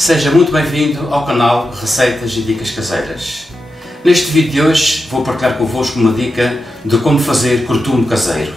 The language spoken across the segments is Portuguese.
Seja muito bem-vindo ao canal Receitas e Dicas Caseiras. Neste vídeo de hoje vou partilhar convosco uma dica de como fazer cortume caseiro.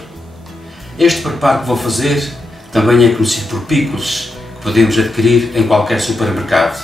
Este preparo que vou fazer também é conhecido por picos, que podemos adquirir em qualquer supermercado.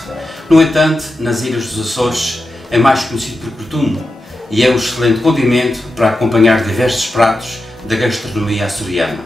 No entanto, nas Ilhas dos Açores é mais conhecido por cortume e é um excelente condimento para acompanhar diversos pratos da gastronomia açoriana.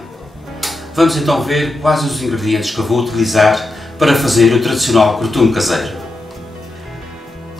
Vamos então ver quais os ingredientes que eu vou utilizar para fazer o tradicional cortume caseiro.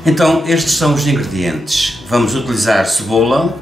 Então, estes são os ingredientes. Vamos utilizar cebola,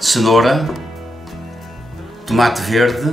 cenoura, tomate verde,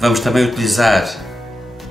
vamos também utilizar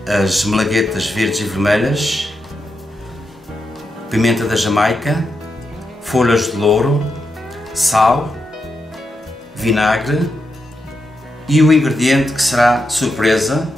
as melaguetas verdes e vermelhas, pimenta da Jamaica, folhas de louro, sal, vinagre e o ingrediente que será surpresa,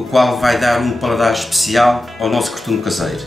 o qual vai dar um paladar especial ao nosso cortume caseiro.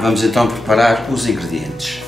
Vamos então preparar os ingredientes.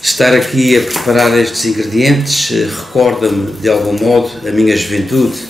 Estar aqui a preparar estes ingredientes eh, recorda-me de algum modo a minha juventude,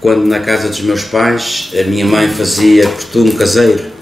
quando na casa dos meus pais a minha mãe fazia cortume caseiro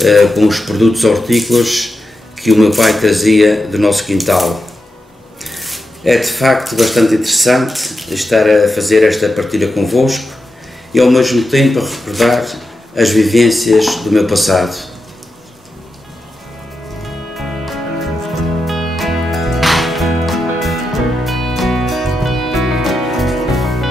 eh, com os produtos hortícolas que o meu pai trazia do nosso quintal. É de facto bastante interessante estar a fazer esta partilha convosco e ao mesmo tempo a recordar as vivências do meu passado.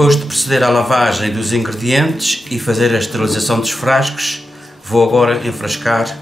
Depois de proceder à lavagem dos ingredientes e fazer a esterilização dos frascos, vou agora enfrascar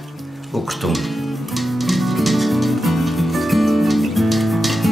o cortume.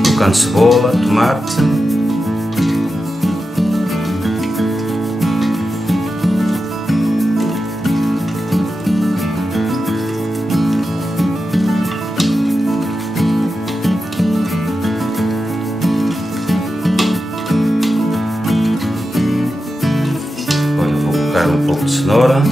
Colocando cebola, tomate, cenoura.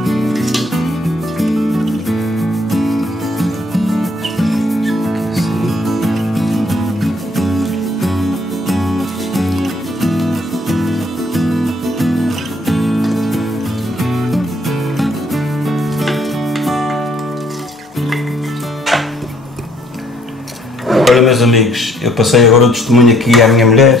Olha meus amigos, eu passei agora o testemunho aqui à minha mulher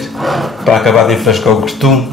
para acabar de enfrascar o costume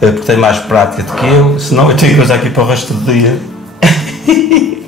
eh, porque tem mais prática do que eu, senão eu tenho usar aqui para o resto do dia.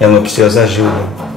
é uma preciosa ajuda.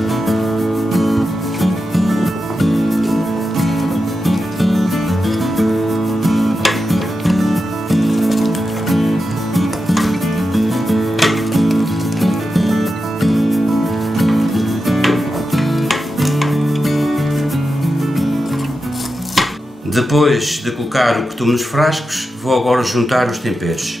Depois de colocar o cotume nos frascos, vou agora juntar os temperos.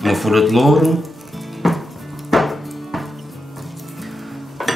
Uma folha de louro,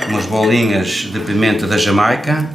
umas bolinhas de pimenta da Jamaica,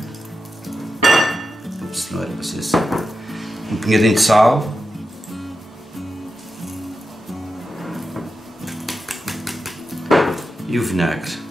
um punhadinho de sal, e o vinagre.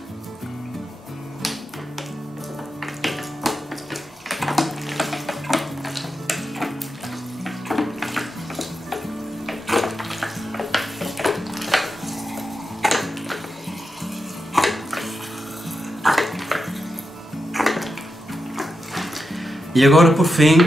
E agora, por fim,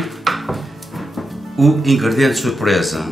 o ingrediente surpresa.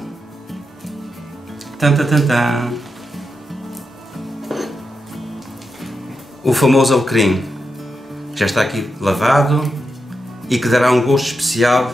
Tan, tan, tan, tan. O famoso alecrim, que já está aqui lavado e que dará um gosto especial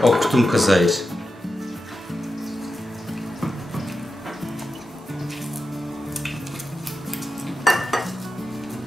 ao costume caseiro.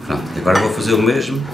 Pronto, agora vou fazer o mesmo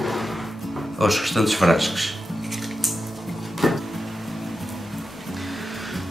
aos restantes frascos.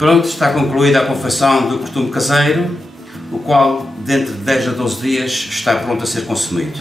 Pronto, está concluída a confecção do costume caseiro, o qual dentro de 10 a 12 dias está pronto a ser consumido.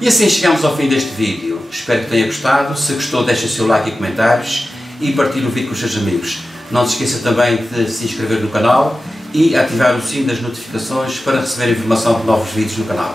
E assim chegamos ao fim deste vídeo. Espero que tenha gostado. Se gostou, deixe seu like e comentários e partilhe o vídeo com os seus amigos. Não se esqueça também de se inscrever no canal e ativar o sino das notificações para receber informação de novos vídeos no canal.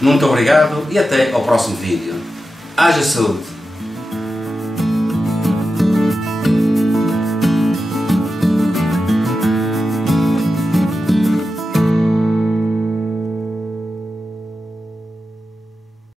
Muito obrigado e até ao próximo vídeo. Haja saúde!